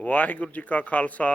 ਵਾਹਿਗੁਰੂ ਜੀ ਕਾ ਖਾਲਸਾ,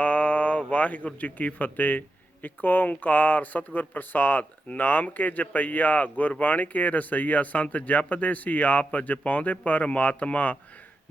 ਵਾਹਿਗੁਰੂ ਜੀ ਕੀ ਫਤਿਹ। ਇਕ ਓੰਕਾਰ ਸਤਿਗੁਰ ਪ੍ਰਸਾਦ ਨਾਮ ਕੇ ਜਪਈਆ, ਗੁਰਬਾਣੀ ਕੇ ਰਸਈਆ, ਸੰਤ ਜਪਦੇ ਸੀ ਆਪ, ਜਪਾਉਂਦੇ ਪਰਮਾਤਮਾ।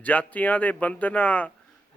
ਜਾਤੀਆਂ ਦੇ ਬੰਧਨਾਂ,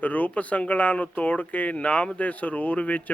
ਰੂਪ ਸੰਗਲਾਂ ਨੂੰ ਤੋੜ ਕੇ ਨਾਮ ਦੇ ਸਰੂਰ ਵਿੱਚ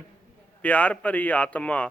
ਪਿਆਰ ਭਰੀ ਆਤਮਾ।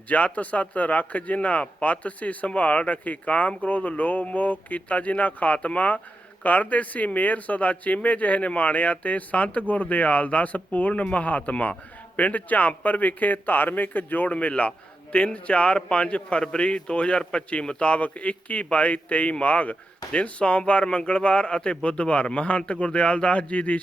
ਜਤ ਸਤ ਰੱਖ ਜਿਨਾ ਪਤ ਸੀ ਸੰਭਾਲ ਰੱਖੀ, ਕਾਮ ਕ੍ਰੋਧ, ਲੋਭ ਮੋਹ ਕੀਤਾ ਜਿਨਾ ਖਾਤਮਾ। ਕਰਦੇ ਸੀ ਮੇਰ ਸਦਾ ਚੀਮੇ ਜਿਹੇ ਨਿਮਾਣਿਆ ਤੇ ਸੰਤ ਗੁਰਦਿਆਲ ਦਾ ਸੰਪੂਰਨ ਮਹਾਤਮਾ। ਪਿੰਡ ਝਾਂਪਰ ਵਿਖੇ ਧਾਰਮਿਕ ਜੋੜ ਮੇਲਾ। 3 4 5 ਫਰਵਰੀ 2025 ਮੁਤਾਬਕ 21 22 23 ਮਾਘ ਦਿਨ ਸੋਮਵਾਰ, ਮੰਗਲਵਾਰ ਅਤੇ ਬੁੱਧਵਾਰ ਮਹੰਤ ਗੁਰਦਿਆਲ ਦਾਸ ਜੀ ਦੀ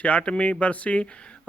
66ਵੀਂ ਬਰਸੀ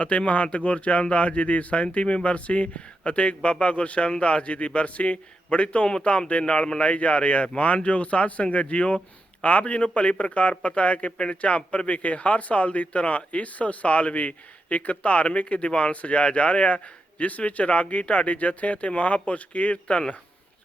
ਅਤੇ ਮਹੰਤ ਗੁਰਚਰਨ ਦਾਸ ਜੀ ਦੀ 37ਵੀਂ ਬਰਸੀ ਅਤੇ ਬਾਬਾ ਗੁਰਚਰਨ ਦਾਸ ਜੀ ਦੀ ਬਰਸੀ ਬੜੀ ਧੂਮਧਾਮ ਦੇ ਨਾਲ ਮਨਾਈ ਜਾ ਰਹੀ ਹੈ। ਮਾਨਯੋਗ ਸਾਧ ਸੰਗਤ ਜੀਓ ਆਪ ਜੀ ਨੂੰ ਭਲੀ ਪ੍ਰਕਾਰ ਪਤਾ ਹੈ ਕਿ ਪਿੰਡ ਝਾਂਪਰ ਵਿਖੇ ਹਰ ਸਾਲ ਦੀ ਤਰ੍ਹਾਂ ਇਸ ਸਾਲ ਵੀ ਇੱਕ ਧਾਰਮਿਕ ਦੀਵਾਨ ਸਜਾਇਆ ਜਾ ਰਿਹਾ ਹੈ, ਜਿਸ ਵਿੱਚ ਰਾਗੀ ਢਾਡੀ ਜਥੇ ਅਤੇ ਮਹਾਪੁਰਸ਼ ਕੀਰਤਨ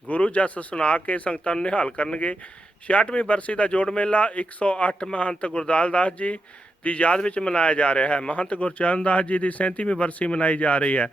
ਗੁਰੂ ਜਸ ਸੁਣਾ ਕੇ ਸੰਗਤਾਂ ਨੂੰ ਨਿਹਾਲ ਕਰਨਗੇ। 66ਵੀਂ ਬਰਸੀ ਦਾ ਜੋੜ ਮੇਲਾ 108 ਮਹੰਤ ਗੁਰਦਾਲ ਦਾਸ ਜੀ ਦੀ ਯਾਦ ਵਿੱਚ ਮਨਾਇਆ ਜਾ ਰਿਹਾ ਹੈ। ਮਹੰਤ ਗੁਰਚਰਨ ਦਾਸ ਜੀ ਦੀ 37ਵੀਂ ਬਰਸੀ ਮਨਾਈ ਜਾ ਰਹੀ ਹੈ।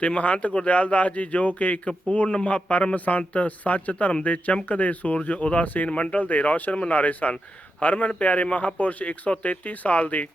ਤੇ ਮਹੰਤ ਗੁਰਦਿਆਲ ਦਾਸ ਜੀ ਜੋ ਕਿ ਇੱਕ ਪੂਰਨ ਮਹਾ ਪਰਮ ਸੰਤ, ਸੱਚ ਧਰਮ ਦੇ ਚਮਕਦੇ ਸੂਰਜ, ਉਦਾਸੀਨ ਮੰਡਲ ਦੇ ਰੌਸ਼ਨ ਮਨਾਰੇ ਸਨ। ਹਰਮਨ ਪਿਆਰੇ ਮਹਾਪੁਰਸ਼ 133 ਸਾਲ ਦੀ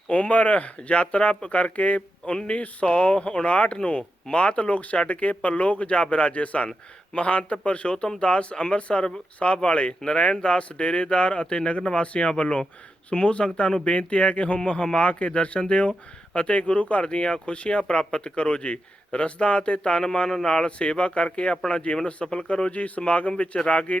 ਉਮਰ ਯਾਤਰਾ ਕਰਕੇ 1959 ਨੂੰ ਮਾਤ ਲੋਕ ਛੱਡ ਕੇ ਪਰਲੋਕ ਜਾ ਬਿਰਾਜੇ ਸਨ। ਮਹੰਤ ਪਰਸ਼ੋਤਮ ਦਾਸ, ਅੰਮ੍ਰਿਤਸਰ ਸਾਹਿਬ ਵਾਲੇ ਨਰੈਣ ਦਾਸ, ਡੇਰੇਦਾਰ ਅਤੇ ਨਗਰ ਨਿਵਾਸੀਆਂ ਵੱਲੋਂ ਸਮੂਹ ਸੰਗਤਾਂ ਨੂੰ ਬੇਨਤੀ ਹੈ ਕਿ ਹੁਮ ਹਮਾ ਕੇ ਦਰਸ਼ਨ ਦਿਓ ਅਤੇ ਗੁਰੂ ਘਰ ਦੀਆਂ ਖੁਸ਼ੀਆਂ ਪ੍ਰਾਪਤ ਕਰੋ ਜੀ। ਰਸਦਾਂ ਅਤੇ ਤਨ ਮਨ ਨਾਲ ਸੇਵਾ ਕਰਕੇ ਆਪਣਾ ਜੀਵਨ ਸਫਲ ਕਰੋ ਜੀ। ਸਮਾਗਮ ਵਿੱਚ ਰਾਗੀ,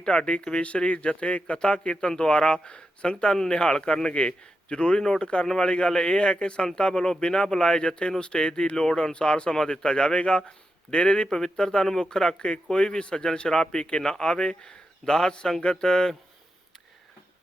ਢਾਡੀ, ਕਵੀਸ਼ਰੀ, ਜਥੇ, ਕਥਾ ਕੀਰਤਨ ਦੁਆਰਾ ਸੰਗਤਾਂ ਨੂੰ ਨਿਹਾਲ ਕਰਨਗੇ। ਜ਼ਰੂਰੀ ਨੋਟ ਕਰਨ ਵਾਲੀ ਗੱਲ ਇਹ ਹੈ ਕਿ ਸੰਤਾਂ ਵੱਲੋਂ ਬਿਨਾਂ ਬੁਲਾਏ ਜਥੇ ਜਥੇ ਨੂੰ ਸਟੇਜ ਦੀ ਲੋੜ ਅਨੁਸਾਰ ਸਮਾਂ ਦਿੱਤਾ ਜਾਵੇਗਾ। ਡੇਰੇ ਦੀ ਪਵਿੱਤਰਤਾ ਨੂੰ ਮੁੱਖ ਰੱਖ ਕੇ ਕੋਈ ਵੀ ਸੱਜਣ ਸ਼ਰਾਬ ਪੀ ਕੇ ਨਾ ਆਵੇ। ਦਾਸ ਸੰਗਤ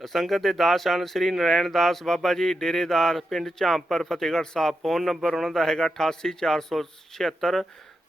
ਸੰਗਤ ਦੇ ਦਾਸ ਹਨ ਸ੍ਰੀ ਨਰੈਣ ਦਾਸ ਬਾਬਾ ਜੀ, ਡੇਰੇਦਾਰ ਪਿੰਡ ਝਾਂਪਰ, ਫਤਿਹਗੜ੍ਹ ਸਾਹਿਬ। ਫੋਨ ਨੰਬਰ ਉਹਨਾਂ ਦਾ ਹੈਗਾ 88476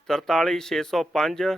43605